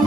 ดั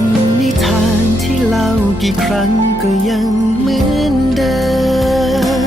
งนิทานที่เล่ากี่ครั้งก็ยังเหมือนเดิ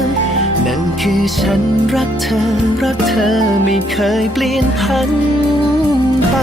ม นั่นคือฉันรักเธอ รักเธอไม่เคยเปลี่ยนพันไป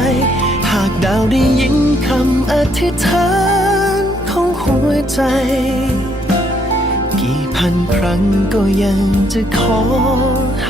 หากดาวได้ยินคำอธิษฐานของหัวใจ พันครั้งก็ยังจะขอ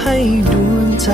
ให้ดวงใจ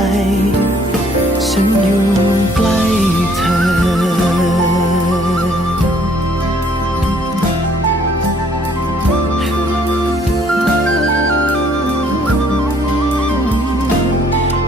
ฉันอยู่ใกล้เธอ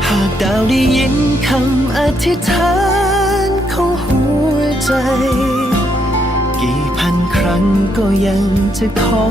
หากดาวได้ยินคำอธิษฐานของหัวใจ กี่พันครั้งก็ยังจะขอ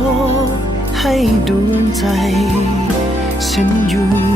ให้ดวง ใจ ฉันอยู่